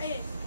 Hey.